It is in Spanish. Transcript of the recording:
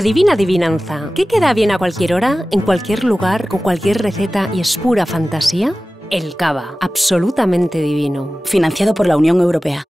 Adivina adivinanza. ¿Qué queda bien a cualquier hora, en cualquier lugar, con cualquier receta y es pura fantasía? El cava, absolutamente divino. Financiado por la Unión Europea.